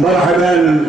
مرحبا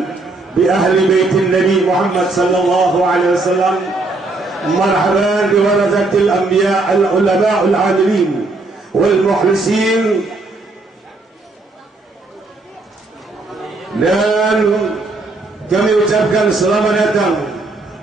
بأهل بيت النبي محمد صلى الله عليه وسلم مرحبا بورثة الأنبياء العلماء العاملين والمخلصين dan kami ucapkan selamat datang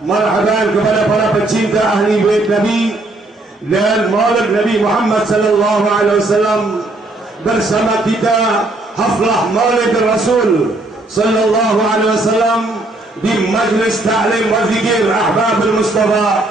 marhaban kepada para pecinta ahli bait Nabi dan maulid Nabi Muhammad sallallahu alaihi wasallam bersama kita haflah maulid Rasul صلى الله عليه وسلم بمجلس تعليم وفقير أحباب المصطفى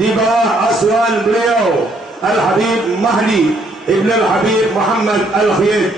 دبواه أسوان بليو الحبيب مهدي ابن الحبيب محمد الخير.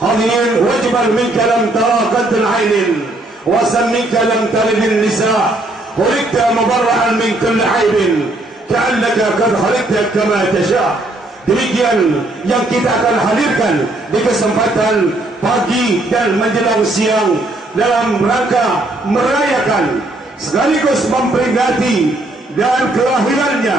حضين وجبا منك لم ترى قد العين وسمك لم ترد النساء. خلقت مبرعا من كل عيب كأنك قد خلقت كما تشاء. Demikian yang kita akan hadirkan di kesempatan pagi dan menjelang siang dalam rangka merayakan sekaligus memperingati dan kelahirannya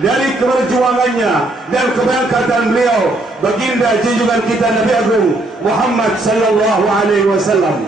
dari keberjuangannya dan keberangkatan beliau baginda junjungan kita Nabi Agung Muhammad sallallahu alaihi wasallam.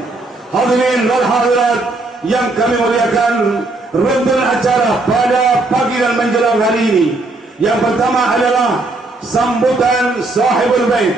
Hadirin dan hadirat yang kami muliakan runtun acara pada pagi dan menjelang hari ini. Yang pertama adalah sambutan sahibul bait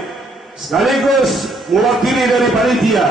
sekaligus mewakili dari panitia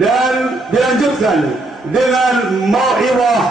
dan dilanjutkan dengan mau'izah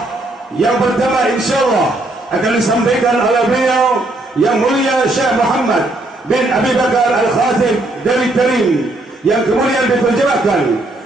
yang pertama insyaallah akan disampaikan oleh beliau yang mulia Syekh Muhammad bin Abi Bakar Al-Khatib dari Terim yang kemudian diterjemahkan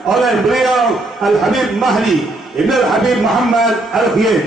oleh beliau Al-Habib Mahdi Ibn Al-Habib Muhammad Al-Khiyad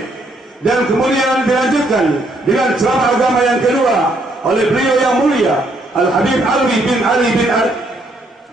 dan kemudian dilanjutkan dengan ceramah agama yang kedua oleh beliau yang mulia Al-Habib Alwi bin Ali bin, Al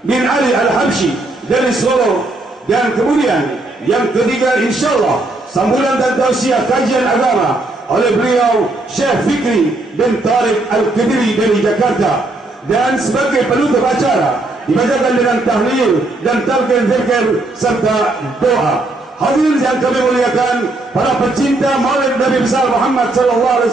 bin Ali Al-Habshi dari Solo dan kemudian yang ketiga insyaallah sambutan dan tausiah kajian agama oleh beliau Syekh Fikri bin Tariq Al-Qadiri dari Jakarta dan sebagai penutup acara dibacakan dengan tahlil dan talqin zikir serta doa. Hadirin yang kami muliakan, para pecinta Maulid Nabi besar Muhammad sallallahu alaihi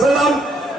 wasallam,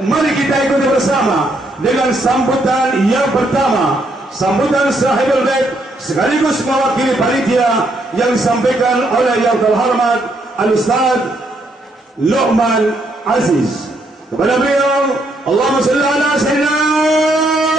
mari kita ikuti bersama dengan sambutan yang pertama, sambutan sahibul bait sekaligus mewakili panitia yang disampaikan oleh yang terhormat Al-Ustaz Luqman Aziz. Kepada beliau, Allahumma salli ala sayyidina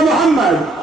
Muhammad.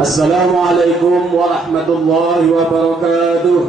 السلام عليكم ورحمة الله وبركاته.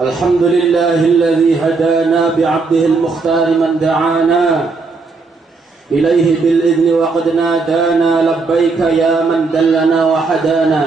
الحمد لله الذي هدانا بعبده المختار من دعانا إليه بالإذن وقد نادانا لبيك يا من دلنا وحدانا.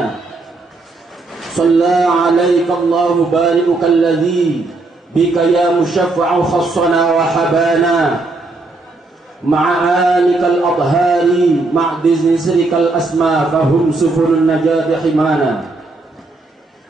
صلى عليك الله بارئك الذي بك يا مشفع خصنا وحبانا. مع آلك الأطهار مع دزن سرك الأسماء فهم سفن النجاة حمانا.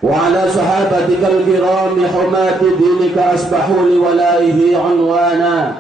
وعلى صحابتك الكرام حماة دينك أصبحوا لولائه عنوانا.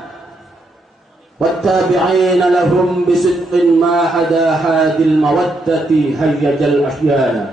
والتابعين لهم بصدق ما حدا حاد المودة هيج الأحيان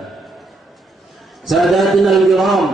ساداتنا الكرام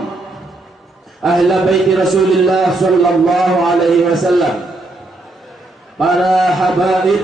أهل بيت رسول الله صلى الله عليه وسلم. Para habaib,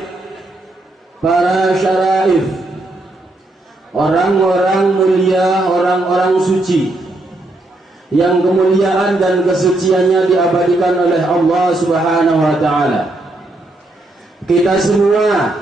para syaraif, orang-orang mulia, orang-orang suci yang kemuliaan dan kesuciannya diabadikan oleh Allah Subhanahu wa taala. Kita semua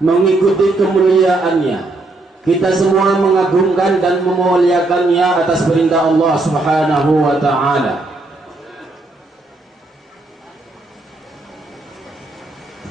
mengikuti kemuliaannya. Kita semua mengagungkan dan memuliakannya atas perintah Allah Subhanahu wa taala.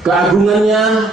Keagungannya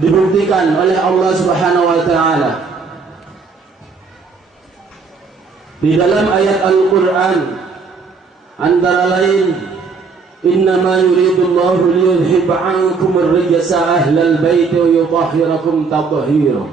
dibuktikan oleh Allah Subhanahu wa taala. Di dalam ayat Al-Qur'an antara lain innama yuridullahu liyudhhiba 'ankum ar-rijsa ahlal bait wa yutahhirakum tathhira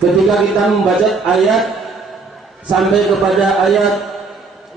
ketika kita membaca ayat sampai kepada ayat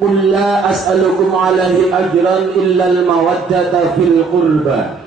Qul la as'alukum alaihi ajran illa al-mawaddata fil qurba.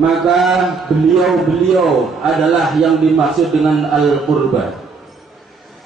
Maka beliau-beliau adalah yang dimaksud dengan al-qurba.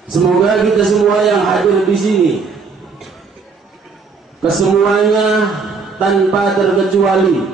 Semoga kita semua yang hadir di sini kesemuanya tanpa terkecuali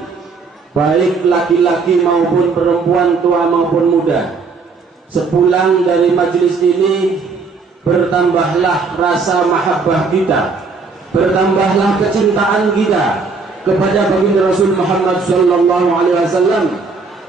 baik laki-laki maupun perempuan tua maupun muda sepulang dari majelis ini bertambahlah rasa mahabbah kita bertambahlah kecintaan kita kepada baginda Rasul Muhammad sallallahu alaihi wasallam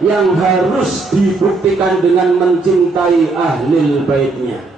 yang harus dibuktikan dengan mencintai ahli baitnya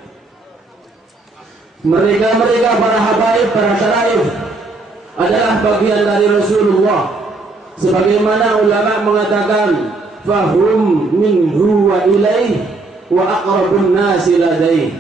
mereka-mereka para habaib, para syaraif adalah bagian dari Rasulullah. Sebagaimana ulama mengatakan, fahum minhu wa ilaih wa aqrabun nasi ladaih.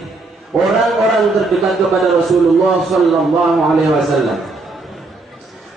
Orang-orang terdekat kepada Rasulullah sallallahu alaihi wasallam.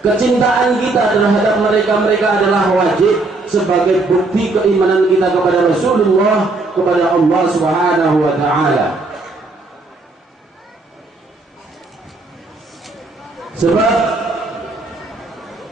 Kecintaan kita terhadap mereka-mereka adalah wajib sebagai bukti keimanan kita kepada Rasulullah kepada Allah Subhanahu wa taala. Sebab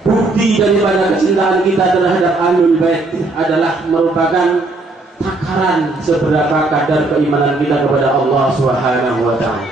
bukti daripada kecintaan kita terhadap Ahlul Bait adalah merupakan takaran seberapa kadar keimanan kita kepada Allah Subhanahu wa taala.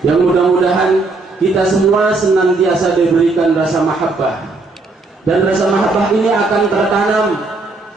Yang mudah-mudahan kita semua senantiasa diberikan rasa mahabbah. Dan rasa mahabbah ini akan tertanam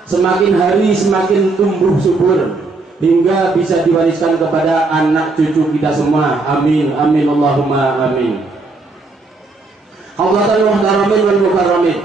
semakin hari semakin tumbuh subur hingga bisa diwariskan kepada anak cucu kita semua. Amin. Amin Allahumma amin. Hawlatan muhtaramin wal mukarramin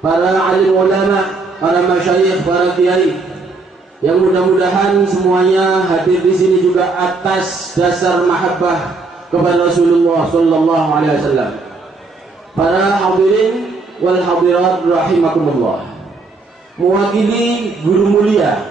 Para alim ulama Para masyayikh, para kiai Yang mudah-mudahan semuanya hadir di sini juga atas dasar mahabbah kepada Rasulullah sallallahu alaihi wasallam. Para hadirin wal hadirat rahimakumullah. Mewakili guru mulia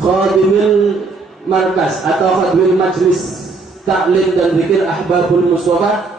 Khadimil Markas atau Khadimil Majlis Taklim dan Zikir Ahbabul Mustafa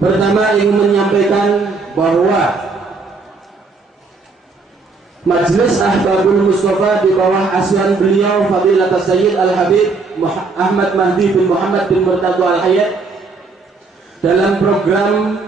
Pertama ingin menyampaikan bahwa Majelis Ahbabul Mustafa di bawah asuhan beliau Fadilat Sayyid Al-Habib Ahmad Mahdi bin Muhammad bin Murtadu Al-Hayat. Dalam program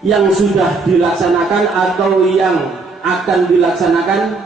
yang sudah dilaksanakan atau yang akan dilaksanakan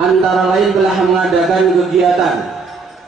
antara lain telah mengadakan kegiatan.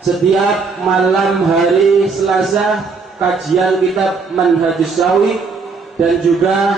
Setiap malam hari Selasa kajian kitab Manhajus Sawi dan juga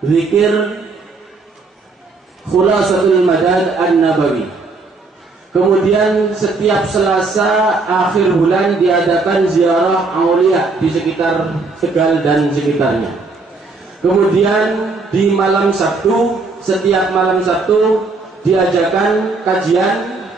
zikir Khulasatul Madad An-Nabawi. Kemudian setiap Selasa akhir bulan diadakan ziarah aulia di sekitar Tegal dan sekitarnya. Kemudian di malam Sabtu, setiap malam Sabtu diadakan kajian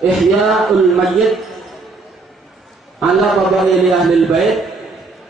Ihyaul Mayyit ala fadaili ahli bait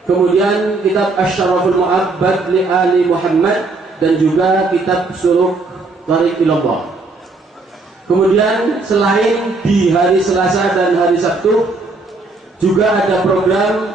kemudian kitab Asy-Syaraful Mu'abbad li Ali Muhammad dan juga kitab Suluk Tariq Ilallah kemudian selain di hari Selasa dan hari Sabtu juga ada program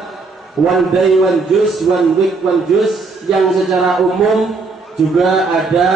One Day One Juice, One Week One Juice yang secara umum juga ada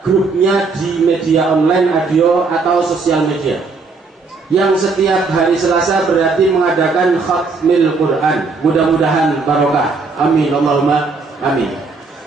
grupnya di media online, audio atau sosial media yang setiap hari Selasa berarti mengadakan khatmil Quran. Mudah-mudahan barokah. Amin. Allahumma amin.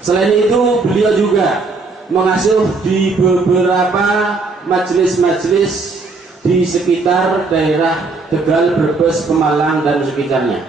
Selain itu beliau juga mengasuh di beberapa majelis-majelis di sekitar daerah Tegal, Brebes, Pemalang dan sekitarnya.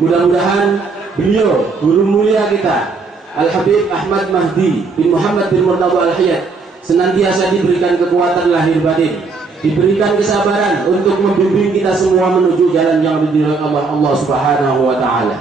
Mudah-mudahan beliau guru mulia kita Al Habib Ahmad Mahdi bin Muhammad bin Murtadha Al Hayat senantiasa diberikan kekuatan lahir batin diberikan kesabaran untuk membimbing kita semua menuju jalan yang diridhoi Allah Allah Subhanahu wa taala.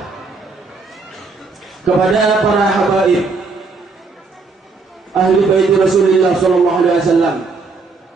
Kepada para habaib ahli bait Rasulullah sallallahu alaihi wasallam,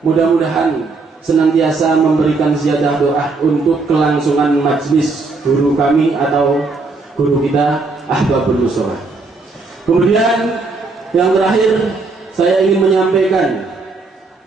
mudah-mudahan senantiasa memberikan ziyadah doa untuk kelangsungan majlis guru kami atau guru kita Ahbabul Musola. Kemudian yang terakhir saya ingin menyampaikan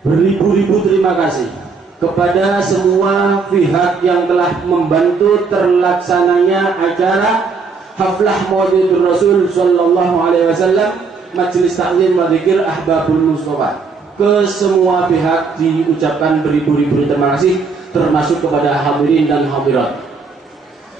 Beribu-ribu terima kasih kepada semua pihak yang telah membantu terlaksananya acara Haflah Maulid Rasul Sallallahu Alaihi Wasallam Majelis Taklim wa Dzikir Ahbabul Mustafa ke semua pihak diucapkan beribu-ribu terima kasih termasuk kepada hadirin dan hadirat.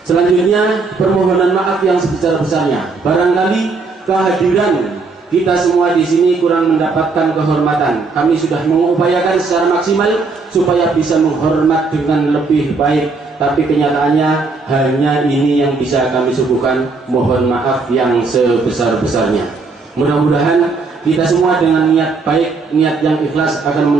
Selanjutnya permohonan maaf yang sebesar-besarnya. Barangkali kehadiran kita semua di sini kurang mendapatkan kehormatan. Kami sudah mengupayakan secara maksimal supaya bisa menghormat dengan lebih baik. Tapi kenyataannya hanya ini yang bisa kami suguhkan. Mohon maaf yang sebesar-besarnya. Mudah-mudahan kita semua dengan niat baik, niat yang ikhlas akan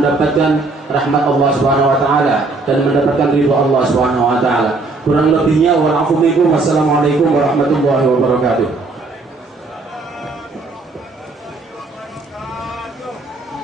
mendapatkan rahmat Allah Subhanahu wa taala dan mendapatkan ridho Allah Subhanahu wa taala. Kurang lebihnya wassalamualaikum warahmatullahi wabarakatuh.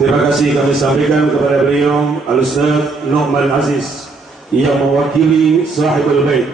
Terima kasih kami sampaikan kepada beliau Al-Ustaz Nu'man Aziz yang mewakili sahibul bait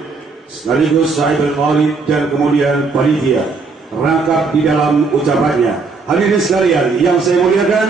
sekaligus sahibul maulid dan kemudian panitia rangkap di dalam ucapannya. Hadirin sekalian yang saya muliakan,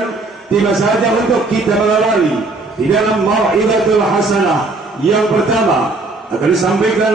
tiba saja untuk kita mengawali di dalam mau'izatul hasanah. Yang pertama akan disampaikan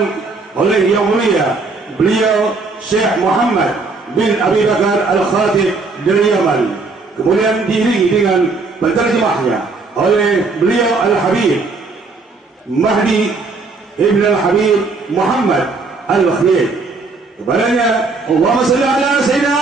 oleh yang mulia beliau Syekh Muhammad bin Abi Bakar Al-Khatib dari Yaman. Kemudian diiringi dengan penterjemahnya oleh beliau Al-Habib Mahdi Ibn Al-Habib Muhammad Al-Khalid وبلغنا اللهم صل على سيدنا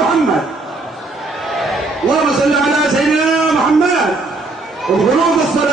محمد. اللهم صل على سيدنا محمد. وبقلوب الصلاة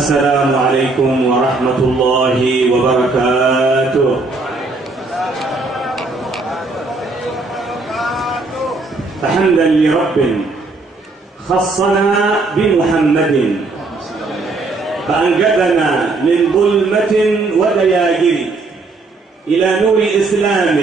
السلام عليكم ورحمة الله وبركاته. فحمدا لرب خصنا بمحمد. فأنقذنا من ظلمة ودياجر إلى نور إسلام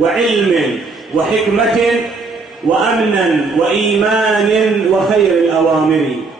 وعلم وحكمة وأمنا وإيمان وخير الأوامر.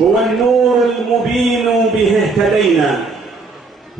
هو النور المبين به اهتدينا.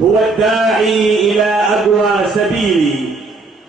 هو الداعي إلى أقوى سبيل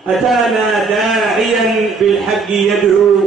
أتانا داعيا بالحق يدعو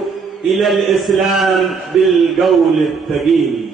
إلى الإسلام بالقول الثقيل.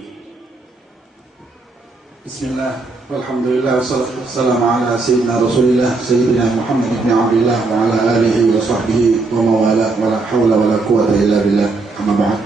بسم الله والحمد لله والصلاة والسلام على سيدنا رسول الله سيدنا محمد بن عبد الله وعلى آله وصحبه وموالاه ولا حول ولا قوة إلا بالله. أما بعد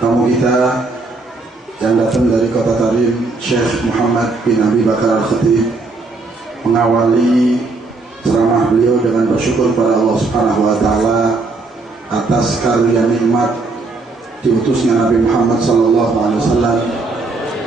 tamu kita yang datang dari kota Tarim Syekh Muhammad bin Abi Bakar Al-Khatib mengawali ceramah beliau dengan bersyukur pada Allah Subhanahu wa taala atas karunia nikmat diutusnya Nabi Muhammad sallallahu alaihi wasallam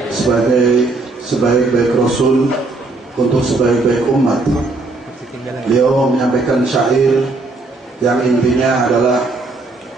sebagai sebaik-baik rasul untuk sebaik-baik umat. Beliau menyampaikan syair yang intinya adalah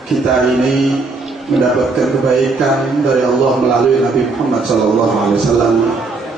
kita ini mendapatkan kebaikan dari Allah melalui Nabi Muhammad sallallahu alaihi wasallam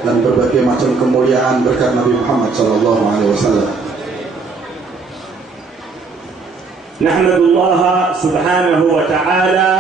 dan berbagai macam kemuliaan berkat Nabi Muhammad sallallahu alaihi wasallam. نحمد الله سبحانه وتعالى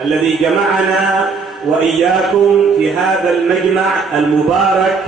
الذي جمعنا وإياكم في هذا المجمع المبارك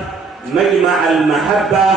مجمع المحبة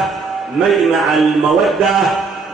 مجمع المودة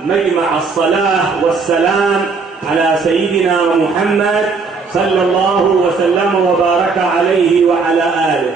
مجمع الصلاة والسلام على سيدنا محمد صلى الله وسلم وبارك عليه وعلى آله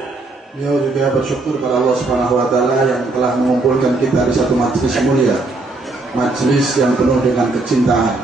Beliau juga bersyukur pada Allah Subhanahu wa taala yang telah mengumpulkan kita di satu majelis mulia. Majelis yang penuh dengan kecintaan,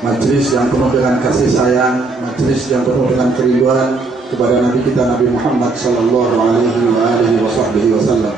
majelis yang penuh dengan kasih sayang, majelis yang penuh dengan kerinduan kepada Nabi kita Nabi Muhammad sallallahu alaihi wa alihi wasallam.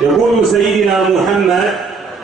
يقول سيدنا محمد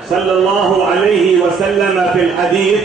صلى الله عليه وسلم في الحديث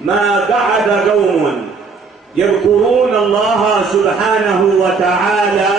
ما قعد قوم يذكرون الله سبحانه وتعالى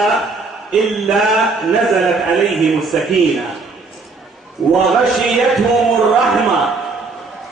إلا نزلت عليهم السكينة وغشيتهم الرحمة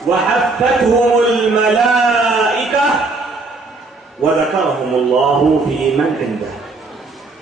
وحفتهم الملائكة وذكرهم الله في من عنده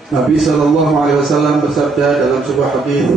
Nabi Shallallahu Alaihi Wasallam bersabda dalam sebuah hadis,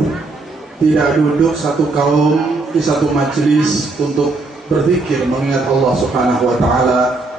tidak duduk satu kaum di satu majelis untuk berzikir mengingat Allah Subhanahu Wa Taala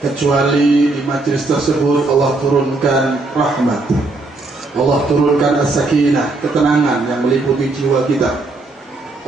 kecuali di majlis tersebut Allah turunkan rahmat. Allah turunkan as-sakinah ketenangan yang meliputi jiwa kita.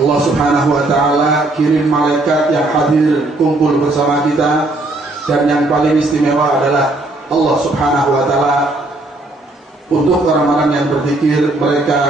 Allah subhanahu wa ta'ala kirim malaikat yang hadir kumpul bersama kita dan yang paling istimewa adalah Allah subhanahu wa ta'ala. Untuk orang-orang yang berpikir mereka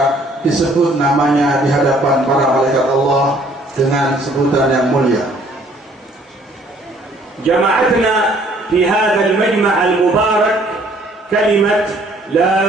disebut namanya di hadapan para malaikat Allah dengan sebutan yang mulia. Jama'atna في هذا المجمع المبارك كلمة لا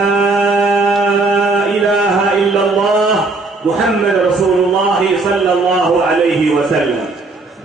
إله إلا الله محمد رسول الله صلى الله عليه وسلم.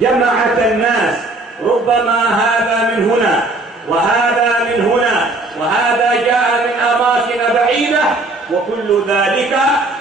جمعت الناس ربما هذا من هنا وهذا من هنا وهذا جاء من أماكن بعيدة وكل ذلك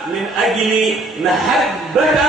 من أجل محبة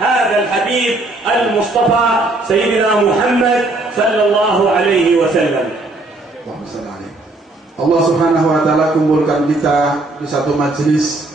هذا الحبيب المصطفى سيدنا محمد صلى الله عليه وسلم Allahumma salli alaihi. Allah Subhanahu wa taala kumpulkan kita di satu majelis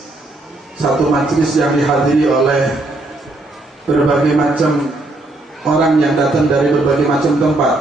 satu majelis yang dihadiri oleh berbagai macam orang yang datang dari berbagai macam tempat.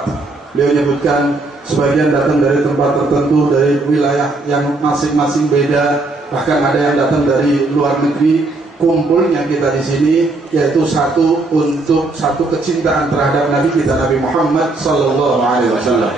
Beliau menyebutkan sebagian datang dari tempat tertentu dari wilayah yang masing-masing beda, bahkan ada yang datang dari luar negeri. Kumpulnya kita di sini yaitu satu untuk satu kecintaan terhadap Nabi kita Nabi Muhammad sallallahu alaihi wasallam.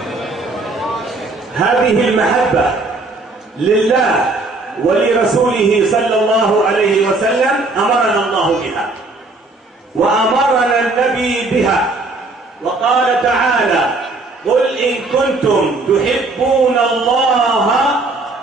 هذه المحبة لله ولرسوله صلى الله عليه وسلم أمرنا الله بها وأمرنا النبي بها وقال تعالى قل إن كنتم تحبون الله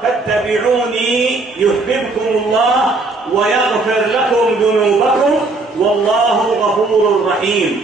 فاتبعوني يحببكم الله ويغفر لكم ذنوبكم والله غفور رحيم.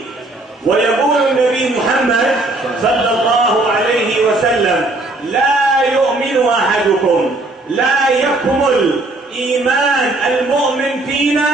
ويقول النبي محمد صلى الله عليه وسلم لا يؤمن أحدكم لا يكمل إيمان المؤمن فينا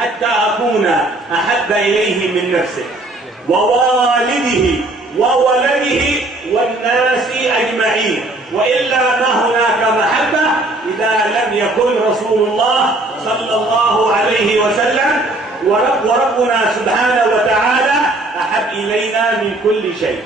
حتى أكون أحب إليه من نفسه ووالده وولده والناس اجمعين والا ما هناك محبه اذا لم يكن رسول الله صلى الله عليه وسلم ورب وربنا سبحانه وتعالى احب الينا من كل شيء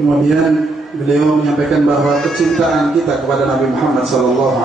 Kemudian beliau menyampaikan bahwa kecintaan kita kepada Nabi Muhammad SAW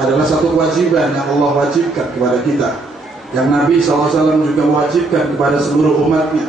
adalah satu kewajiban yang Allah wajibkan kepada kita. Yang Nabi SAW juga mewajibkan kepada seluruh umatnya.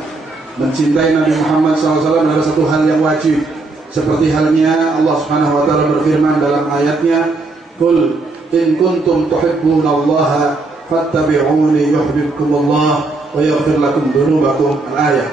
Mencintai Nabi Muhammad SAW adalah satu hal yang wajib. Seperti halnya Allah Subhanahu Wa Taala berfirman dalam ayatnya, "Kul in kuntum tuhibbunallaha fattabi'uni yuhibbukumullah wa yaghfir lakum dzunubakum." Al-ayat.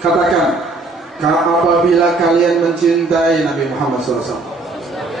Katakan, apabila kalian mencintai Nabi Muhammad SAW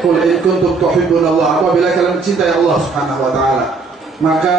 Qul in kuntum tuhibbun Allah apabila kalian mencintai Allah Subhanahu wa taala maka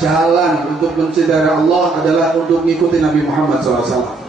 jalan untuk mencintai Allah adalah untuk mengikuti Nabi Muhammad SAW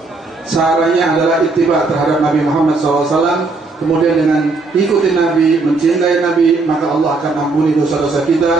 caranya adalah ittiba terhadap Nabi Muhammad SAW kemudian dengan ikuti Nabi mencintai Nabi maka Allah akan ampuni dosa-dosa kita.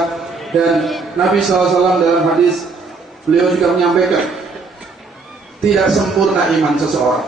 Dan Nabi SAW dalam hadis beliau juga menyampaikan tidak sempurna iman seseorang.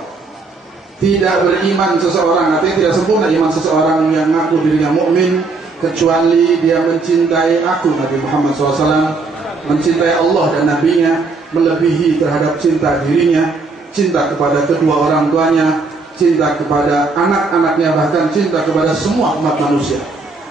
Tidak beriman seseorang artinya tidak sempurna iman seseorang yang mengaku dirinya mukmin kecuali dia mencintai aku Nabi Muhammad SAW mencintai Allah dan Nabi-Nya melebihi terhadap cinta dirinya cinta kepada kedua orang tuanya cinta kepada anak-anaknya bahkan cinta kepada semua umat manusia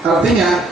artinya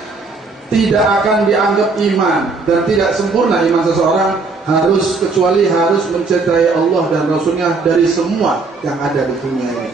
tidak akan dianggap iman dan tidak sempurna iman seseorang harus kecuali harus mencintai Allah dan Rasulnya dari semua yang ada di dunia ini.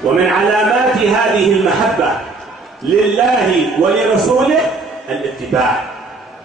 ومن علامات هذه المحبة لله ولرسوله الاتباع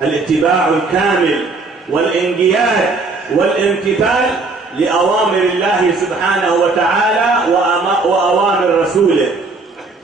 الاتباع الكامل والانقياد والامتثال لأوامر الله سبحانه وتعالى وأوامر رسوله.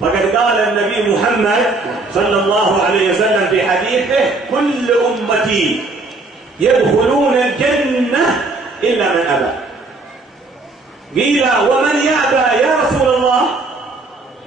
فقد قال النبي محمد صلى الله عليه وسلم في حديثه كل أمتي يدخلون الجنة إلا من أبى. قيل ومن يأبى يا رسول الله؟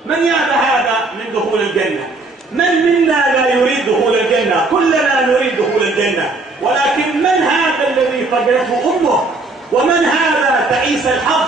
من يأبى هذا من دخول الجنة؟ من منا لا يريد دخول الجنة؟ كلنا نريد دخول الجنة. ولكن من هذا الذي فقدته أمه؟ ومن هذا تعيس الحظ؟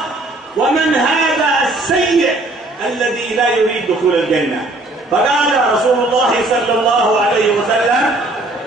ومن هذا السيء الذي لا يريد دخول الجنة؟ فقال رسول الله صلى الله عليه وسلم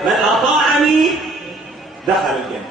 من أطاعني دخل الجنة.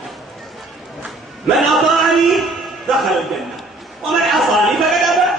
من أطاعني دخل الجنة. ومن عصاني فقد أبى.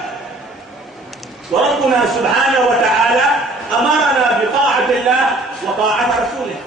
وربنا سبحانه وتعالى أمرنا بطاعة الله وطاعة رسوله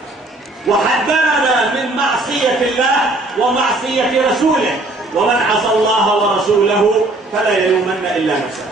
وحذرنا من معصية الله ومعصية رسوله ومن عصى الله ورسوله فلا يلومن إلا نفسه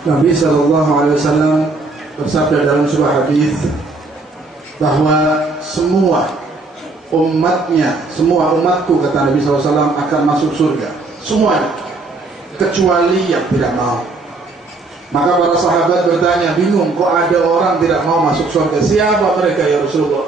Nabi Shallallahu Alaihi Wasallam bersabda dalam sebuah hadis bahwa semua umatnya, semua umatku kata Nabi SAW akan masuk surga. Semuanya, kecuali yang tidak mau. Maka para sahabat bertanya, bingung kok ada orang tidak mau masuk surga? Siapa mereka ya Rasulullah?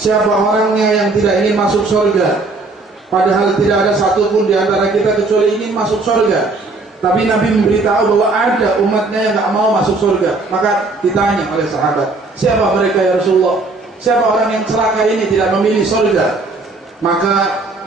Siapa orangnya yang tidak ingin masuk surga? Padahal tidak ada satupun di antara kita kecuali ingin masuk surga. Tapi Nabi memberitahu bahwa ada umatnya yang tidak mau masuk surga. Maka ditanya oleh sahabat, siapa mereka ya Rasulullah? Siapa orang yang celaka ini tidak memilih surga? Maka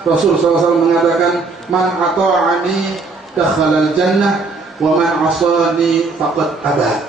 Rasul SAW mengatakan, Man ata'ani dakhalal jannah asani faqad.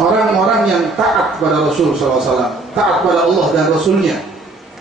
Orang-orang yang taat kepada Rasul SAW, taat kepada Allah dan Rasulnya,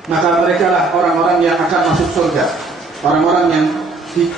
maka mereka lah orang-orang yang akan masuk surga. Orang-orang yang di,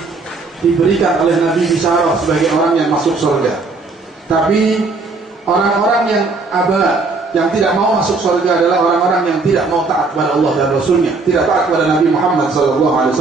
diberikan oleh Nabi Bisyarah sebagai orang yang masuk surga. Tapi orang-orang yang abad yang tidak mau masuk surga adalah orang-orang yang tidak mau taat kepada Allah dan Rasulnya, tidak taat kepada Nabi Muhammad SAW.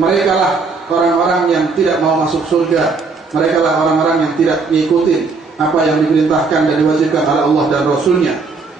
Mereka lah orang-orang yang tidak mau masuk surga Mereka lah orang-orang yang tidak mengikuti apa yang diperintahkan dan diwajibkan oleh Allah dan Rasulnya.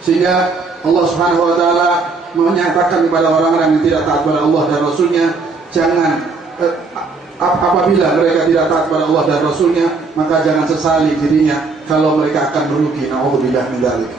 Sehingga Allah Subhanahu Wa Taala menyatakan kepada orang-orang yang tidak taat kepada Allah dan Rasulnya, jangan eh, apabila mereka tidak taat kepada Allah dan Rasulnya, maka jangan sesali dirinya kalau mereka akan merugi. Nauzubillah min dzalik.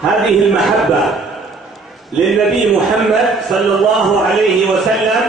هذه المحبة للنبي محمد صلى الله عليه وسلم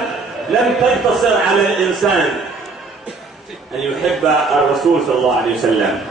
لم تقتصر على الإنسان أن يحب الرسول صلى الله عليه وسلم.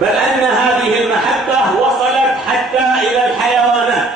بل أن هذه المحبة وصلت حتى إلى الحيوانات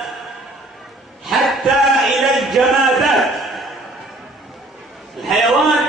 حتى إلى الجمادات. الحيوان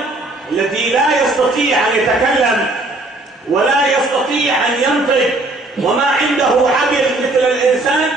الذي لا يستطيع أن يتكلم ولا يستطيع أن ينطق وما عنده عقل مثل الإنسان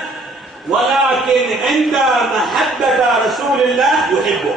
ولكن عند محبة رسول الله يحبه.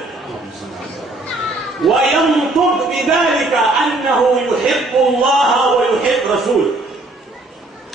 وينطق بذلك أنه يحب الله ويحب رسوله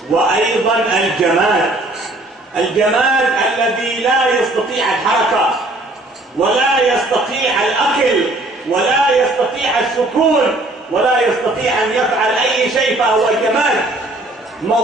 وأيضا الجمال. الجمال الذي لا يستطيع الحركة ولا يستطيع الأكل ولا يستطيع السكون ولا يستطيع أن يفعل أي شيء فهو الجمال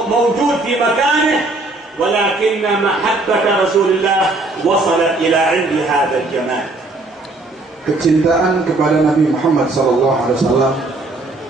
موجود في مكانه ولكن محبة رسول الله وصلت إلى عند هذا الجمال. Kecintaan kepada Nabi Muhammad SAW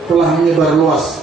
telah menyebar luas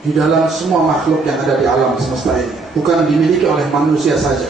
di dalam semua makhluk yang ada di alam semesta ini. Bukan dimiliki oleh manusia saja.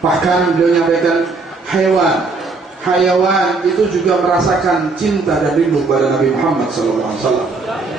Bahkan beliau menyampaikan hewan, hayawan itu juga merasakan cinta dan rindu kepada Nabi Muhammad SAW.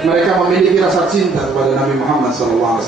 Mereka memiliki rasa cinta kepada Nabi Muhammad SAW.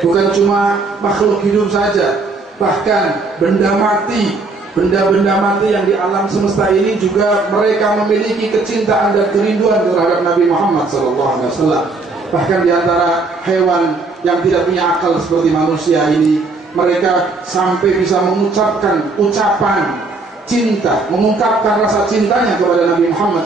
Bukan cuma makhluk hidup saja, bahkan benda mati benda-benda mati yang di alam semesta ini juga mereka memiliki kecintaan dan kerinduan terhadap Nabi Muhammad SAW. Bahkan di antara hewan yang tidak punya akal seperti manusia ini, mereka sampai bisa mengucapkan ucapan cinta, mengungkapkan rasa cintanya kepada Nabi Muhammad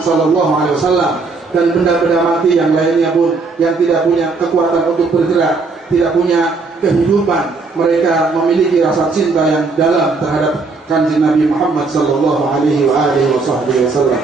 SAW. Dan benda-benda mati yang lainnya pun yang tidak punya kekuatan untuk bergerak, tidak punya kehidupan, mereka memiliki rasa cinta yang dalam terhadap Nabi Muhammad sallallahu alaihi wa alihi wa sahbihi wasallam.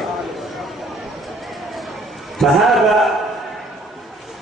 فهذا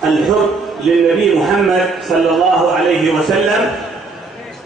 الحب للنبي محمد صلى الله عليه وسلم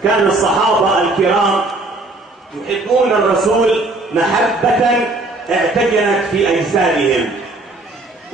كان الصحابة الكرام يحبون الرسول محبة اعتجنت في أجسادهم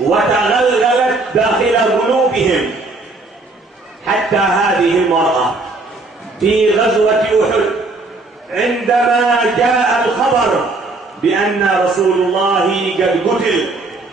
وتغلغلت داخل قلوبهم حتى هذه المرأة في غزوة أحد عندما جاء الخبر بأن رسول الله قد قتل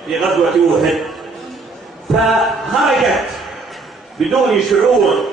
في غزوة أحد فخرجت بدون شعور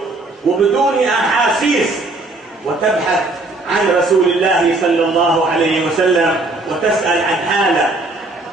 وبدون أحاسيس وتبحث عن رسول الله صلى الله عليه وسلم وتسأل عن حاله.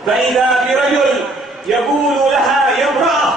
فإذا برجل يقول لها يا امرأة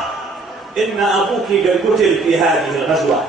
إن أبوك قد قتل في هذه الغزوة.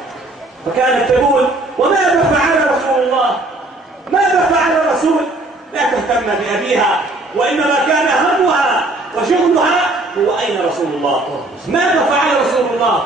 فكانت تقول وماذا فعل رسول الله؟ ماذا فعل الرسول؟ لا تهتم بأبيها وإنما كان همها وشغلها هو أين رسول الله؟ ماذا فعل رسول الله؟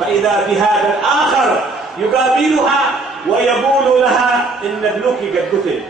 فإذا بهذا الآخر يقابلها ويقول لها إن ابنك قد قتل.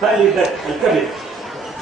فلذت الكبد.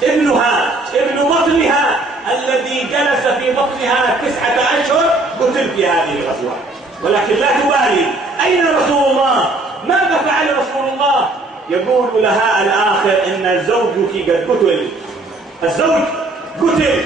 ابنها ابن بطنها الذي جلس في بطنها تسعة أشهر قتل في هذه الغزوة. ولكن لا تبالي. أين رسول الله؟ ماذا فعل رسول الله؟ يقول لها الآخر إن زوجك قد قتل. الزوج قتل.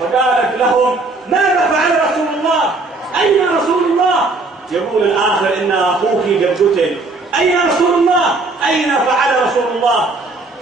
فقالت لهم ماذا فعل رسول الله؟ أين رسول الله؟ يقول الآخر إن أخوك قد قتل. أين رسول الله؟ أين فعل رسول الله؟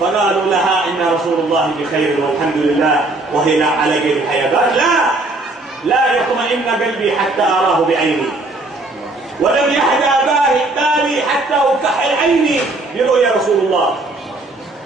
فقالوا لها إن رسول الله بخير والحمد لله وهي لا على قيد الحياة قالت لا. لا يطمئن قلبي حتى أراه بعيني. ولم يحدى بالي حتى أكحل عيني برؤيا رسول الله.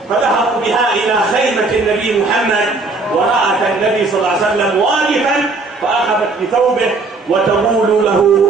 فذهبوا بها إلى خيمة النبي محمد ورأت النبي صلى الله عليه وسلم واقفا فأخذت بثوبه وتقول له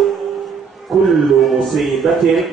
كل مصيبة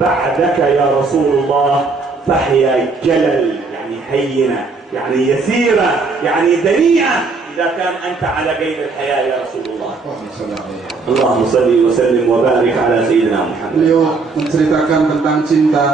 بعدك يا رسول الله فهي جلل يعني هينة يعني يسيرة يعني دنيئة إذا كان أنت على قيد الحياة يا رسول الله Allahumma shalli alaihi. اللهم صل وسلم وبارك على سيدنا محمد Beliau menceritakan tentang cinta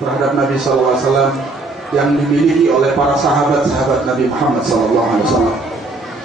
terhadap Nabi SAW yang dimiliki oleh para sahabat-sahabat Nabi Muhammad SAW.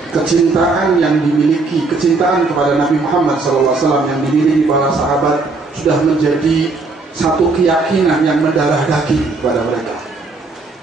Kecintaan yang dimiliki, kecintaan kepada Nabi Muhammad SAW yang dimiliki para sahabat sudah menjadi satu keyakinan yang mendarah daging kepada mereka.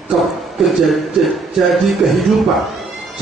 Ke- keja- je- jadi kehidupan,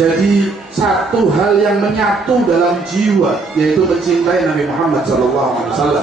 jadi satu hal yang menyatu dalam jiwa, yaitu mencintai Nabi Muhammad SAW.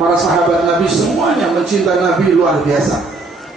Para sahabat Nabi semuanya mencintai Nabi luar biasa.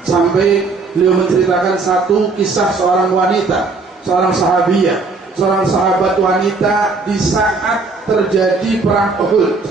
Sampai beliau menceritakan satu kisah seorang wanita, seorang sahabiah, seorang sahabat wanita di saat terjadi perang Uhud.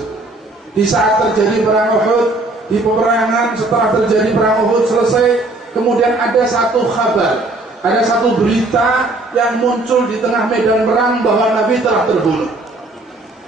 Di saat terjadi perang Uhud, di peperangan setelah terjadi perang Uhud selesai, kemudian ada satu kabar, ada satu berita yang muncul di tengah medan perang bahwa Nabi telah terbunuh.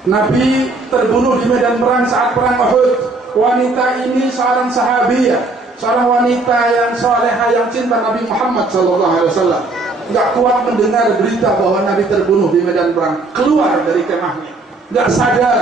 Nabi terbunuh di medan perang saat perang Uhud. Wanita ini seorang sahabiah, seorang wanita yang soleha yang cinta Nabi Muhammad SAW. Gak kuat mendengar berita bahwa Nabi terbunuh di medan perang. Keluar dari kemahnya, gak sadar.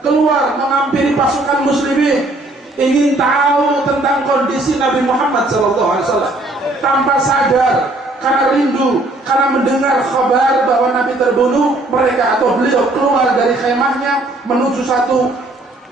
Keluar mengampiri pasukan muslimin, ingin tahu tentang kondisi Nabi Muhammad SAW. Tanpa sadar, karena rindu, karena mendengar kabar bahwa Nabi terbunuh, mereka atau beliau keluar dari khemahnya menuju satu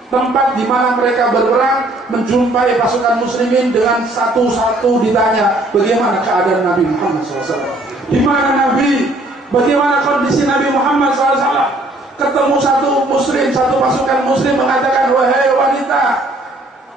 tempat di mana mereka berperang, menjumpai pasukan muslimin dengan satu-satu ditanya bagaimana keadaan Nabi Muhammad SAW. Di mana Nabi? Bagaimana kondisi Nabi Muhammad SAW? Ketemu satu muslim, satu pasukan muslim mengatakan, wahai wanita,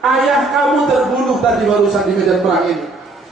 ayah kamu terbunuh tadi barusan di medan perang ini.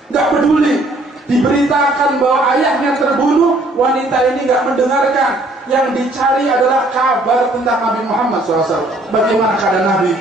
Gak peduli, diberitakan bahwa ayahnya terbunuh, wanita ini gak mendengarkan. Yang dicari adalah kabar tentang Nabi Muhammad SAW. Bagaimana keadaan Nabi?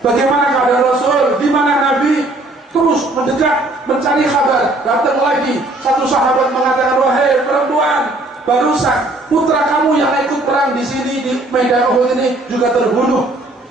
Bagaimana keadaan Rasul? Di mana Nabi? Terus mendekat, mencari kabar. Datang lagi, satu sahabat mengatakan, wahai perempuan, barusan putra kamu yang ikut perang di sini di medan Uhud ini juga terbunuh.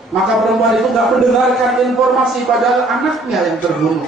Maka perempuan itu nggak mendengarkan informasi padahal anaknya yang terbunuh.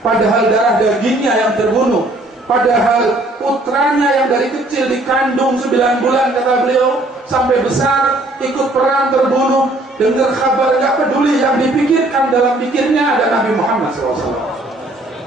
Padahal darah dagingnya yang terbunuh. Padahal putranya yang dari kecil dikandung 9 bulan kata beliau sampai besar ikut perang terbunuh dengar kabar nggak peduli yang dipikirkan dalam pikirnya ada Nabi Muhammad SAW.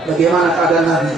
Bagaimana keadaan Nabi?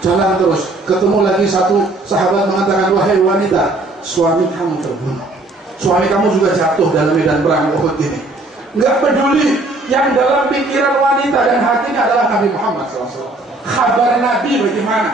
Jalan terus ketemu lagi satu sahabat mengatakan wahai wanita suami kamu terbunuh. Suami kamu juga jatuh dalam medan perang Uhud ini. Nggak peduli yang dalam pikiran wanita dan hatinya adalah Nabi Muhammad SAW. Kabar Nabi bagaimana?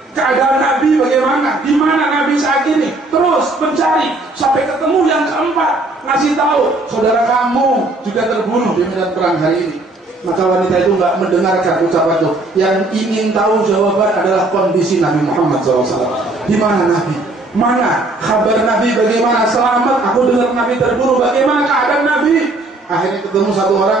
Keadaan Nabi bagaimana? Di mana Nabi saat ini? Terus mencari sampai ketemu yang keempat, ngasih tahu saudara kamu juga terbunuh di medan perang hari ini. Maka wanita itu nggak mendengarkan ucapan itu. Yang ingin tahu jawaban adalah kondisi Nabi Muhammad SAW. Di mana Nabi? Mana kabar Nabi? Bagaimana selamat? Aku dengar Nabi terbunuh. Bagaimana keadaan Nabi? Akhirnya ketemu satu orang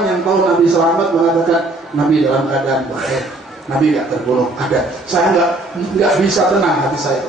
yang tahu Nabi selamat mengatakan Nabi dalam keadaan baik. Nabi nggak terbunuh. Ada. Saya nggak nggak bisa tenang hati saya.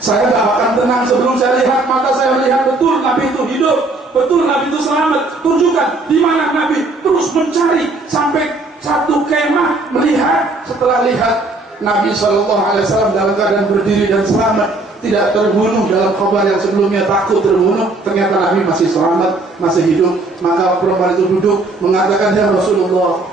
Saya nggak akan tenang sebelum saya lihat mata saya melihat betul Nabi itu hidup, betul Nabi itu selamat. Tunjukkan di mana Nabi. Terus mencari sampai satu kemah melihat setelah lihat Nabi Shallallahu Alaihi Wasallam dalam keadaan berdiri dan selamat tidak terbunuh dalam kabar yang sebelumnya takut terbunuh ternyata Nabi masih selamat masih hidup maka perempuan itu duduk mengatakan ya Rasulullah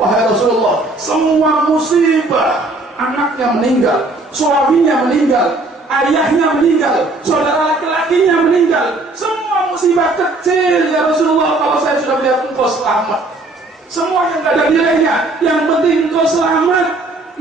wahai Rasulullah semua musibah anaknya meninggal suaminya meninggal ayahnya meninggal, saudara laki-lakinya meninggal, semua musibah kecil ya Rasulullah kalau saya sudah melihat engkau selamat. Semua yang gak ada nilainya, yang penting engkau selamat.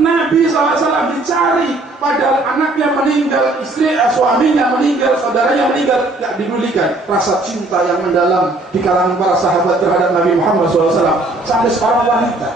Nabi SAW dicari, padahal anaknya meninggal, istri, eh, suaminya meninggal, saudaranya meninggal, gak didulikan. Rasa cinta yang mendalam di kalangan para sahabat terhadap Nabi Muhammad SAW sampai seorang wanita,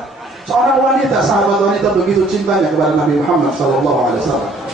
seorang wanita, sahabat wanita begitu cintanya kepada Nabi Muhammad SAW.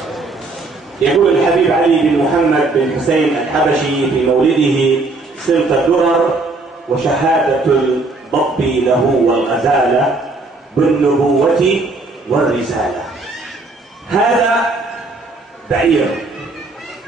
يقول الحبيب علي بن محمد بن حسين الحبشي في مولده صرت الدرر وشهادة الضب له والغزالة بالنبوة والرسالة هذا بعير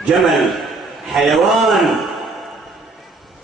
جمل حيوان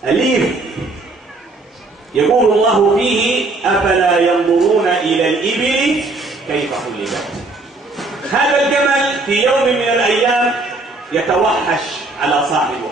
أليف. يقول الله فيه أفلا ينظرون إلى الإبل كيف خلقت؟ هذا الجمل في يوم من الأيام يتوحش على صاحبه.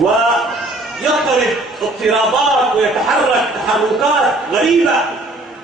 ويضطرب اضطرابات ويتحرك تحركات غريبة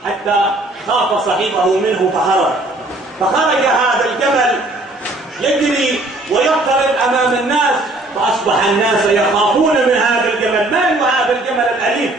حتى خاف صاحبه منه فهرب. فخرج هذا الجمل يجري ويضطرب أمام الناس فأصبح الناس يخافون من هذا الجمل ما هو هذا الجمل الأليف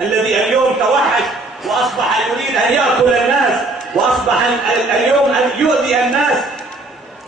الذي اليوم توحش؟ وأصبح يريد أن يأكل الناس وأصبح اليوم أن يؤذي الناس.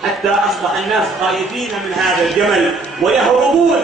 حتى أصبح الناس خائفين من هذا الجمل ويهربون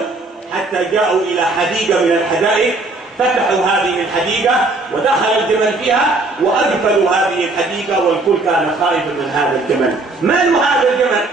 حتى جاءوا إلى حديقة من الحدائق. فتحوا هذه الحديقة ودخل الجمل فيها وأقفلوا هذه الحديقة والكل كان خائفا من هذا الجمل. من هذا الجمل؟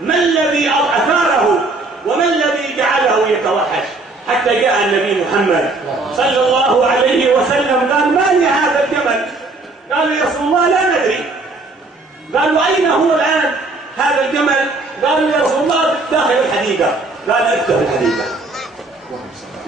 ما الذي أثاره؟ وما الذي جعله يتوحش؟ حتى جاء النبي محمد صلى الله عليه وسلم قال ما لي هذا الجمل؟ قالوا يا رسول الله لا ندري. قالوا أين هو الآن هذا الجمل؟ قالوا يا رسول الله داخل الحديقة. قال افتح الحديقة.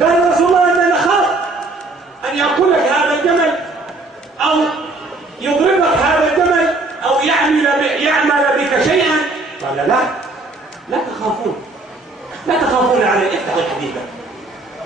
قال يا رسول الله أنا نخاف أن يأكلك هذا الجمل أو يضربك هذا الجمل أو يعمل يعمل بك شيئا. قال لا لا تخافون لا تخافون عليه افتحوا الحديقة.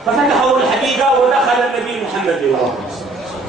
ففتحوا الحديقة ودخل النبي محمد. الله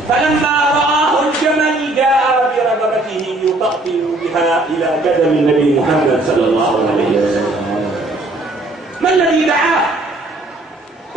فلما رآه الجمل جاء برغبته يطأطئ بها إلى قدم النبي محمد صلى الله عليه وسلم. ما الذي دعاه؟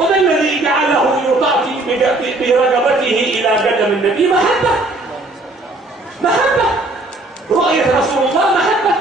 وما الذي جعله يطأطئ برغبته إلى قدم النبي؟ محبة. محبة. رؤية رسول الله محبة.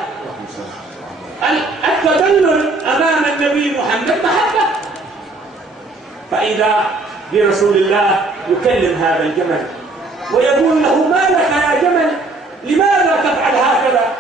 التدلل أمام النبي محمد محبة. فإذا برسول الله يكلم هذا الجمل ويقول له ما لك يا جمل؟ لماذا تفعل هكذا؟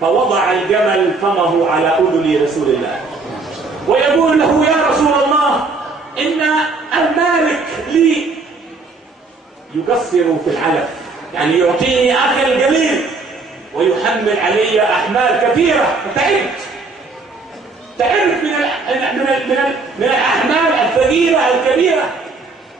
فوضع الجمل فمه على أذن رسول الله. ويقول له يا رسول الله إن المالك لي يقصر في العلف يعني يعطيني أكل قليل ويحمل علي أحمال كثيرة. فتعبت تعبت من ال من ال من, ال من الأحمال الثقيلة الكبيرة.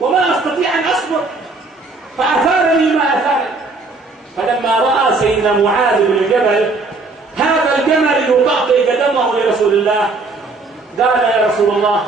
وما أستطيع أن أصبر. فأثارني ما أثارني. فلما رأى سيدنا معاذ بن الجبل هذا الجمل يطأطئ قدمه لرسول الله. قال يا رسول الله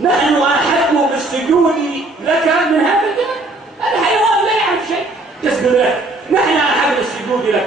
نحن أحق بالسجود لك من هذا الجمل. هذا حيوان لا يعرف شيء. تسجد له. نحن أحق بالسجود لك.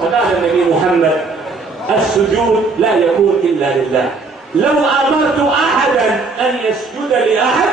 فقال النبي محمد السجود لا يكون إلا لله. لو أمرت أحدا أن يسجد لأحد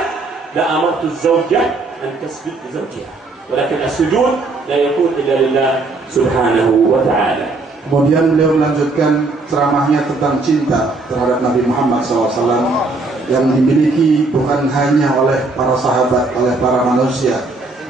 لأمرت الزوجة أن تسجد لزوجها. ولكن السجود لا يكون إلا لله سبحانه وتعالى. Kemudian beliau melanjutkan ceramahnya tentang cinta terhadap Nabi Muhammad SAW yang dimiliki bukan hanya oleh para sahabat, oleh para manusia.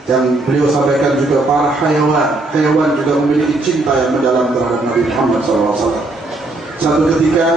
Yang beliau sampaikan juga para hewan, hewan juga memiliki cinta yang mendalam terhadap Nabi Muhammad SAW. Satu ketika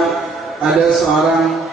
ada seorang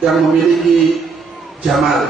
yang memiliki jamal.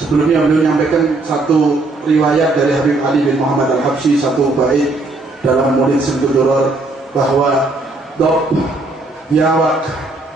Sebelumnya beliau menyampaikan satu riwayat dari Habib Ali bin Muhammad Al-Habsyi, satu bait dalam Maulid Simtuduror bahwa dop, biawak,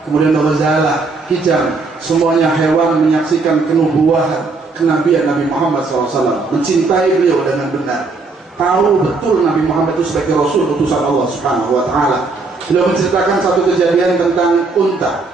kemudian ghazala, kijang, semuanya hewan menyaksikan kenubuahan, kenabian Nabi Muhammad SAW, mencintai beliau dengan benar, tahu betul Nabi Muhammad itu sebagai Rasul utusan Allah Subhanahu Wa Taala. Beliau menceritakan satu kejadian tentang unta,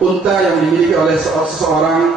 unta yang dimiliki oleh seseorang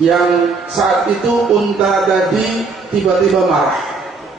yang saat itu unta tadi tiba-tiba marah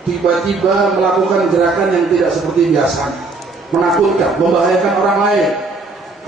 tiba-tiba melakukan gerakan yang tidak seperti biasa. menakutkan, membahayakan orang lain.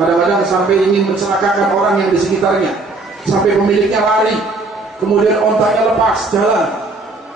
Kadang-kadang sampai ingin mencelakakan orang yang di sekitarnya, sampai pemiliknya lari, kemudian ontanya lepas jalan.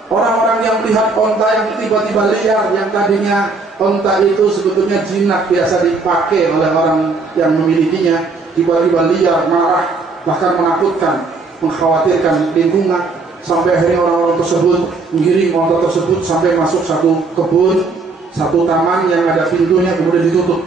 Orang-orang yang melihat onta yang tiba-tiba liar, yang tadinya onta itu sebetulnya jinak biasa dipakai oleh orang yang memilikinya, tiba-tiba liar, marah, bahkan menakutkan, mengkhawatirkan lingkungan, sampai akhirnya orang-orang tersebut menggiring onta tersebut sampai masuk satu kebun, satu taman yang ada pintunya kemudian ditutup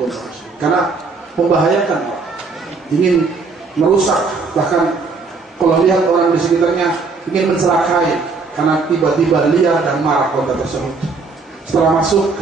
karena membahayakan ingin merusak bahkan kalau lihat orang di sekitarnya ingin mencelakai karena tiba-tiba liar dan marah kota tersebut. Setelah masuk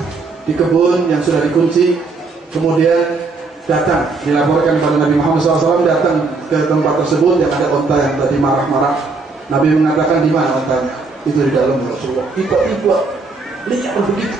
di kebun yang sudah dikunci, kemudian datang dilaporkan kepada Nabi Muhammad SAW datang ke tempat tersebut yang ada onta yang tadi marah-marah. Nabi mengatakan di mana ontanya? Itu di dalam Rasulullah. Tiba-tiba liar begitu.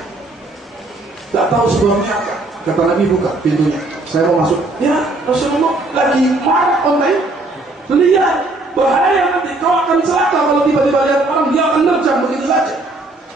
Tak tahu sebabnya apa. Kata Nabi buka pintunya. Saya mau masuk. Ya Rasulullah lagi marah ontanya. Liar bahaya nanti kau akan celaka kalau tiba-tiba lihat orang dia akan nerjang begitu saja.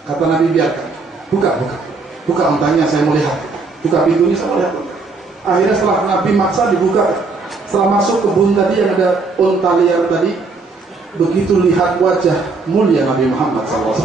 Kata Nabi biarkan. Buka buka. Buka ontanya saya mau lihat. Buka pintunya saya mau lihat. Akhirnya setelah Nabi maksa dibuka. Setelah masuk kebun tadi yang ada onta liar tadi begitu lihat wajah mulia Nabi Muhammad SAW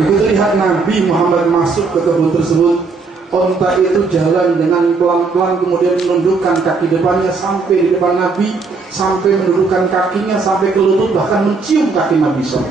begitu lihat Nabi Muhammad masuk ke kebun tersebut Onta itu jalan dengan pelan-pelan kemudian menundukkan kaki depannya sampai di depan Nabi sampai menundukkan kakinya sampai ke lutut bahkan mencium kaki Nabi SAW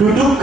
duduk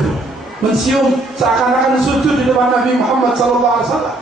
mencium seakan-akan sujud di depan Nabi Muhammad SAW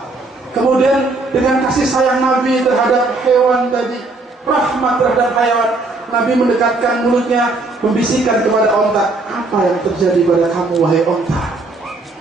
kemudian dengan kasih sayang Nabi terhadap hewan tadi rahmat terhadap hewan Nabi mendekatkan mulutnya membisikkan kepada onta. Apa yang terjadi pada kamu wahai onta?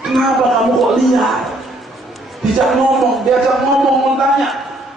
Kenapa kamu kok liar Dijak ngomong, diajak ngomong ontanya.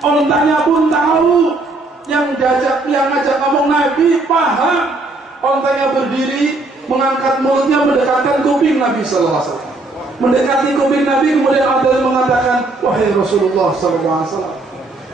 Ontanya pun tahu. Yang diajak, yang ngajak ngomong Nabi paham. Ontanya berdiri, mengangkat mulutnya mendekatkan kuping Nabi Sallallahu Alaihi. Mendekati kuping Nabi kemudian ontanya mengatakan, wahai Rasulullah Sallallahu Alaihi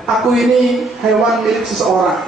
aku ini hewan milik seseorang.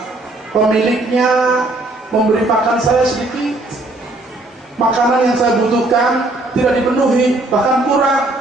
Pemiliknya memberi makan saya sedikit. Makanan yang saya butuhkan tidak dipenuhi, bahkan kurang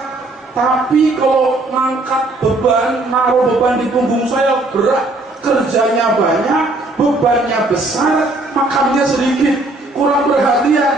tapi kalau ngangkat beban, naruh beban di punggung saya berat, kerjanya banyak, bebannya besar, makannya sedikit, kurang perhatian.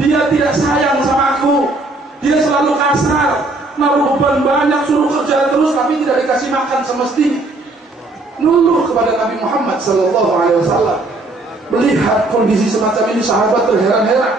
Dia tidak sayang sama aku. Dia selalu kasar, naruh beban banyak, suruh kerja terus, tapi tidak dikasih makan semestinya. Nuluh kepada Nabi Muhammad Sallallahu Alaihi Wasallam. Melihat kondisi semacam ini, sahabat terheran-heran.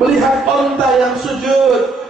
Melihat onta yang sujud,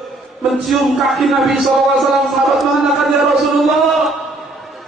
mencium kaki Nabi SAW sahabat mengatakan ya Rasulullah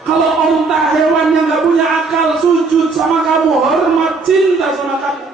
kalau onta hewan yang gak punya akal sujud sama kamu hormat cinta sama kamu.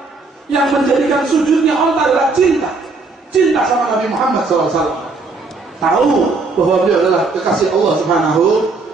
Yang menjadikan sujudnya onta adalah cinta. Cinta sama Nabi Muhammad SAW tahu bahwa beliau adalah kekasih Allah Subhanahu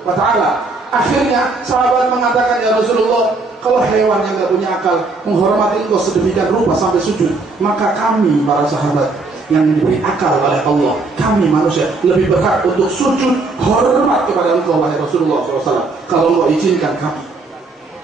wa taala. Akhirnya sahabat mengatakan ya Rasulullah kalau hewan yang gak punya akal menghormati engkau sedemikian rupa sampai sujud maka kami para sahabat yang diberi akal oleh Allah. Kami manusia lebih berhak untuk sujud hormat kepada engkau wahai Rasulullah SAW kalau engkau izinkan kami.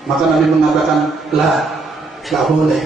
Maka Nabi mengatakan lah tak boleh.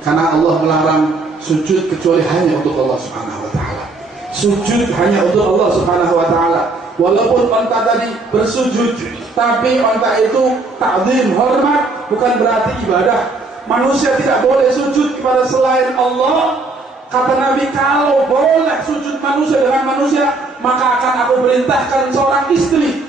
Karena Allah melarang sujud kecuali hanya untuk Allah Subhanahu Wa Taala. Sujud hanya untuk Allah Subhanahu Wa Taala. Walaupun onta tadi bersujud tapi onta itu takdim hormat bukan berarti ibadah. Manusia tidak boleh sujud kepada selain Allah Kata Nabi, kalau boleh sujud manusia dengan manusia, maka akan aku perintahkan seorang istri,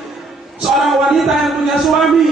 seorang wanita yang punya suami.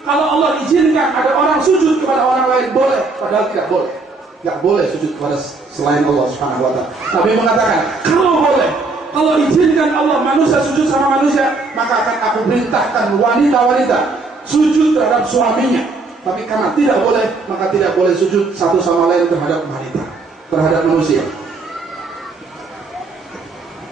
Kalau Allah izinkan ada orang sujud kepada orang lain, boleh. Padahal tidak boleh. Tidak boleh sujud kepada selain Allah Subhanahu Wa Taala. Nabi mengatakan, kalau boleh, kalau izinkan Allah manusia sujud sama manusia, maka akan aku perintahkan wanita-wanita sujud terhadap suaminya. Tapi karena tidak boleh, maka tidak boleh sujud satu sama lain terhadap wanita. Terhadap manusia.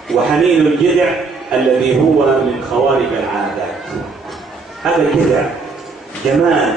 وحنين الجذع الذي هو من خوارق العادات. هذا الجذع جمال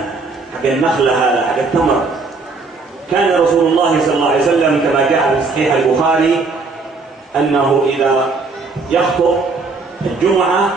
حق النخلة هذا حق التمر. كان رسول الله صلى الله عليه وسلم كما جاء في صحيح البخاري أنه إذا يخطب الجمعة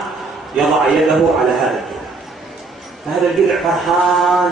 يضع يده على هذا الجذع. فهذا الجذع فرحان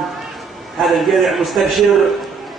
هذا الجذع مستبشر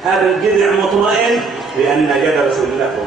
هذا الجذع مطمئن. لأن يد رسول الله. فوق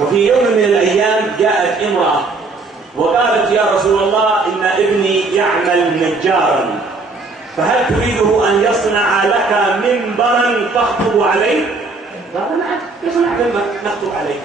وفي يوم من الأيام جاءت امرأة وقالت يا رسول الله إن ابني يعمل نجارا فهل تريده أن يصنع لك منبرا تخطب عليه؟ قال نعم يصنع منبر نخطب عليه.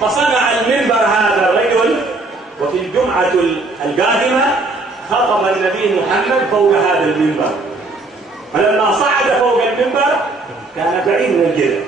فصنع المنبر هذا الرجل وفي الجمعة القادمة خطب النبي محمد فوق هذا المنبر. فلما صعد فوق المنبر كان بعيد من الجذع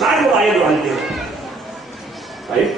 ما يضع يده على الجذع طيب.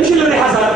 إيش الذي حصل؟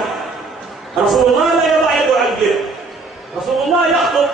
رسول الله لا يضع يده على الجذع رسول الله يخطب.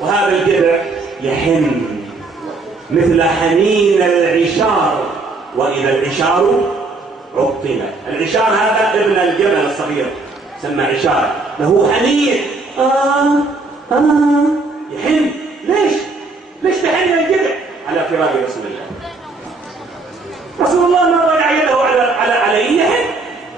وهذا الجذع يحن مثل حنين العشار. وإذا العشار عطلت العشار هذا ابن الجبل الصغير. سمى عشار. له حنين. آه آه. يحن. على فراق رسول الله. رسول الله ما وضع يده على على عليه يحن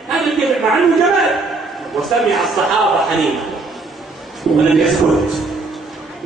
هذا الجذع مع أنه جبل وسمع الصحابة حنينا. ولم يسكت.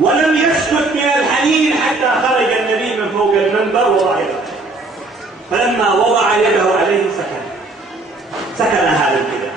ولم يسكت من الحنين حتى خرج النبي من فوق المنبر ووضع فلما وضع يده عليه سكن. سكن هذا الكذب.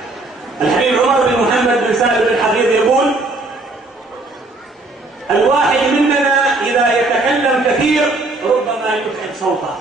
الحبيب عمر بن محمد بن سالم بن حفيظ يقول الواحد مننا إذا يتكلم كثير يتعب صوته.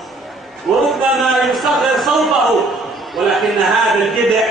وربما يصغر صوته. ولكن هذا الجذع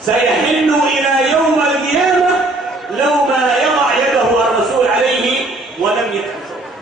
سيحن إلى يوم القيامة لو ما يضع يده الرسول عليه ولم يتعب صوته.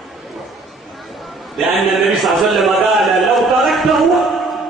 لأن النبي صلى الله عليه وسلم قال لو تركته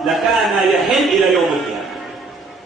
لكان يحن إلى يوم القيامة.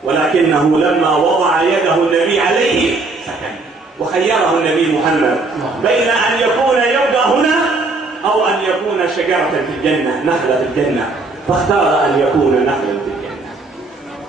ولكنه لما وضع يده النبي عليه سكن وخيره النبي محمد بين أن يكون يبقى هنا أو أن يكون شجرة في الجنة نخلة في الجنة. فاختار أن يكون نخلا في الجنة.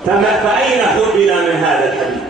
فما فأين حبنا من هذا الحبيب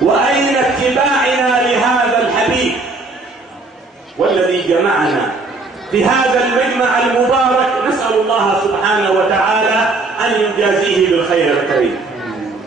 وأين اتباعنا لهذا الحبيب والذي جمعنا في هذا المجمع المبارك. نسأل الله سبحانه وتعالى أن يجازيه بالخير الكريم.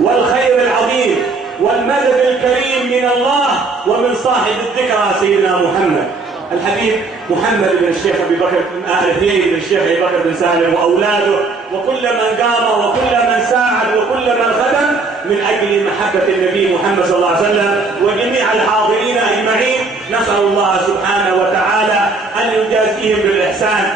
والخير العظيم والمدد الكريم من الله ومن صاحب الذكرى سيدنا محمد. الحبيب محمد بن الشيخ أبي بكر بن آل اثنين بن الشيخ أبي بكر بن سالم وأولاده وكل من قام وكل من ساعد وكل من خدم من أجل محبة النبي محمد صلى الله عليه وسلم وجميع الحاضرين أجمعين نسأل الله سبحانه وتعالى أن يجازيهم بالإحسان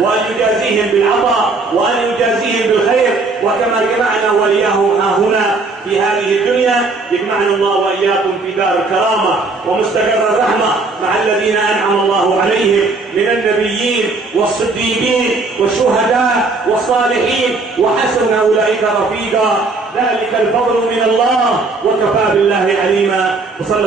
وأن يجازيهم بالعطاء وأن يجازيهم بالخير وكما جمعنا وإياهم ها هنا في هذه الدنيا يجمعنا الله وإياكم في دار الكرامة ومستقر الرحمة مع الذين أنعم الله عليهم من النبيين والصديقين والشهداء والصالحين. وحسن أولئك رفيقا. ذلك الفضل من الله وكفى بالله عليما. وصلى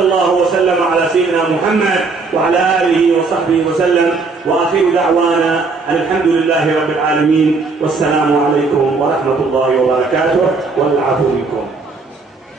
الله وسلم على سيدنا محمد وعلى آله وصحبه وسلم. وآخر دعوانا ان الحمد لله رب العالمين. والسلام عليكم ورحمة الله وبركاته. والعفو منكم.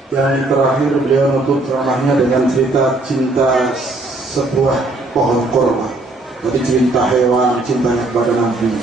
Yang terakhir beliau nutup ceramahnya dengan cerita cinta sebuah pohon korma. Tadi cerita hewan, cintanya kepada Nabi,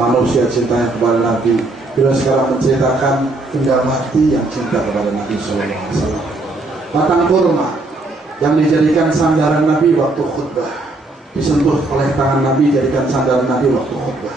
manusia cintanya kepada Nabi. Beliau sekarang menceritakan benda mati yang cinta kepada Nabi SAW. Batang kurma yang dijadikan sandaran Nabi waktu khutbah, disentuh oleh tangan Nabi jadikan sandaran Nabi waktu khutbah.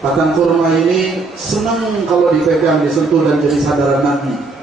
Batang kurma ini senang kalau dipegang, disentuh dan jadi sandaran Nabi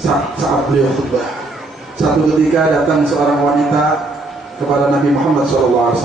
saat, saat beliau khutbah. Satu ketika datang seorang wanita kepada Nabi Muhammad SAW.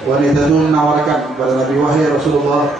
Wanita itu menawarkan kepada Nabi Wahai Rasulullah,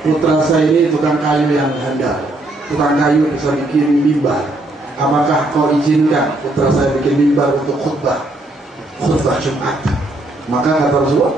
putra saya ini tukang kayu yang handal. Tukang kayu bisa bikin mimbar. Apakah kau izinkan putra saya bikin mimbar untuk khutbah? Khutbah Jumat. Maka kata Rasulullah,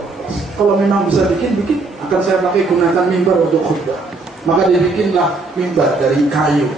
kalau memang bisa bikin, bikin. Akan saya pakai gunakan mimbar untuk khutbah. Maka dibikinlah mimbar dari kayu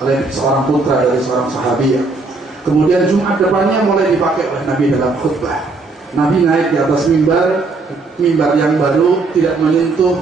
oleh seorang putra dari seorang sahabiah. Kemudian Jumat depannya mulai dipakai oleh Nabi dalam khutbah. Nabi naik di atas mimbar, mimbar yang baru tidak menyentuh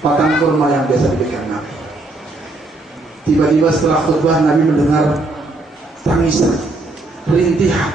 batang kurma yang biasa dipegang Nabi. Tiba-tiba setelah khutbah Nabi mendengar tangisan, rintihan.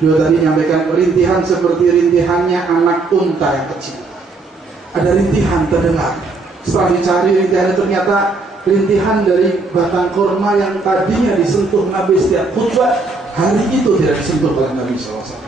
Dia tadi menyampaikan rintihan seperti rintihannya anak unta yang kecil. Ada rintihan terdengar. Setelah dicari rintihan ternyata rintihan dari batang kurma yang tadinya disentuh Nabi setiap khutbah hari itu tidak disentuh oleh Nabi SAW.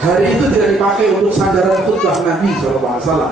Hari itu tidak dipakai untuk sandaran khutbah Nabi SAW.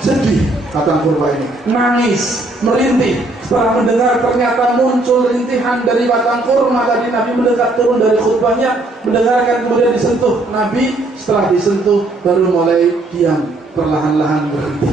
Sedih batang kurma ini, nangis, merintih. Setelah mendengar ternyata muncul rintihan dari batang kurma tadi Nabi mendekat turun dari khutbahnya mendengarkan kemudian disentuh Nabi. Setelah disentuh baru mulai diam perlahan-lahan berhenti.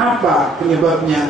Apa penyebabnya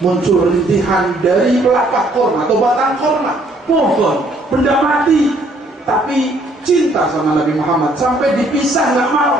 muncul rintihan dari pelapak kurma atau batang kurma pohon benda mati tapi cinta sama Nabi Muhammad. Sampai dipisah nggak mau.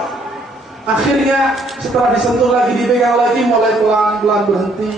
Akhirnya setelah disentuh lagi dipegang lagi mulai pelan-pelan berhenti.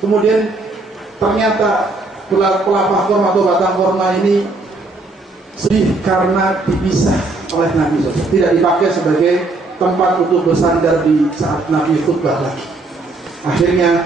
Kemudian ternyata pelapah korma atau batang korma ini sedih karena dipisah oleh Nabi SAW tidak dipakai sebagai tempat untuk bersandar di saat Nabi khutbah lagi. Akhirnya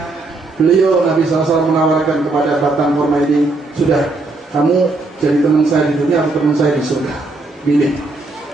beliau Nabi SAW menawarkan kepada batang korma ini sudah kamu jadi teman saya di dunia atau teman saya di surga? Pilih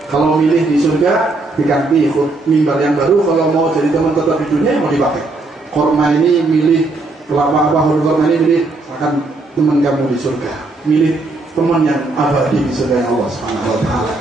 kalau milih di surga diganti ikut mimbar yang baru. Kalau mau jadi teman tetap di dunia mau dipakai. Korma ini milih kelapa apa huruf ini milih akan teman kamu di surga. Milih teman yang abadi di surga Allah Subhanahu wa taala.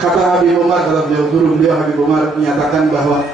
Kata Habib Umar kata beliau guru beliau Habib Umar menyatakan bahwa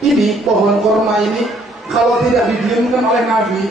ini pohon korma ini kalau tidak didiamkan oleh Nabi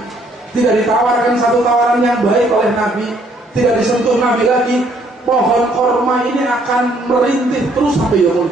tidak ditawarkan satu tawaran yang baik oleh Nabi tidak disentuh Nabi lagi pohon korma ini akan merintih terus sampai yaumul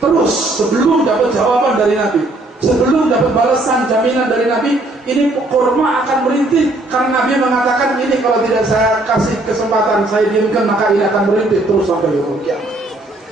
terus sebelum dapat jawaban dari Nabi Sebelum dapat balasan jaminan dari Nabi, ini kurma akan merintih karena Nabi mengatakan ini kalau tidak saya kasih kesempatan saya diamkan maka ini akan merintih terus sampai yaumul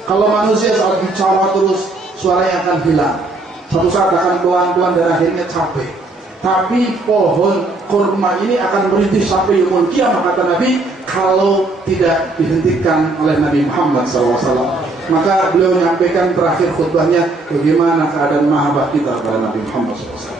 Kalau manusia saat bicara terus suaranya akan hilang. Satu saat akan pelan-pelan dan akhirnya capek. Tapi pohon kurma ini akan merintih sampai yaumul kiamat kata Nabi kalau tidak dihentikan oleh Nabi Muhammad SAW maka beliau menyampaikan terakhir khutbahnya bagaimana keadaan mahabbah kita kepada Nabi Muhammad SAW.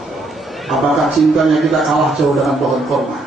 Apakah cintanya kita kalah jauh dengan pohon korma,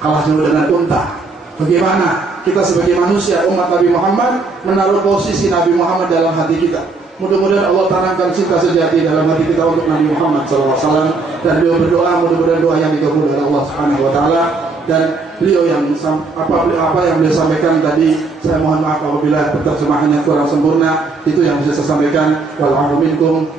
kalah jauh dengan unta? Bagaimana kita sebagai manusia umat Nabi Muhammad menaruh posisi Nabi Muhammad dalam hati kita? Mudah-mudahan Allah tanamkan cinta sejati dalam hati kita untuk Nabi Muhammad SAW dan beliau berdoa mudah-mudahan doa yang dikabul oleh Allah Subhanahu Wa Taala. Dan beliau yang apa apa yang beliau sampaikan tadi saya mohon maaf apabila penerjemahannya kurang sempurna. Itu yang bisa saya sampaikan. Wal minkum.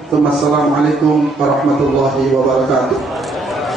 Wassalamualaikum warahmatullahi wabarakatuh.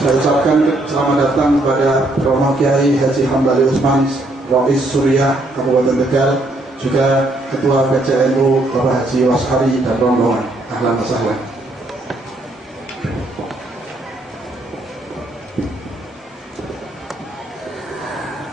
Saya ucapkan selamat datang kepada Romo Kiai Haji Hambali Usman Rais Surya Kabupaten Tegal juga Ketua PCNU Bapak Haji Washari dan rombongan. Ahlan wa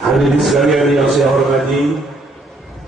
Hadirin sekalian yang saya hormati,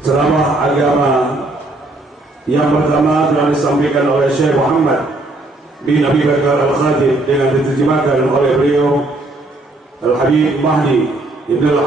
ceramah agama yang pertama telah disampaikan oleh Syekh Muhammad bin Abi Bakar Al-Khatib dengan diterjemahkan oleh beliau Al-Habib Mahdi Ibn Al-Habib